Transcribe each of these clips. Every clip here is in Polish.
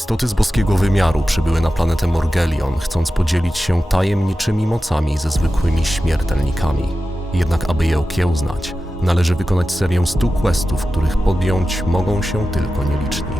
Istoty z boskiego wymiaru przybyły na planetę Morgelion, chcąc podzielić się tajemniczymi mocami ze zwykłymi śmiertelnikami. Jednak aby je okiełznać, należy wykonać serię stu questów, których podjąć mogą się tylko nieliczni.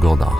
Przygoda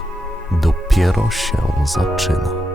dopiero się zaczyna.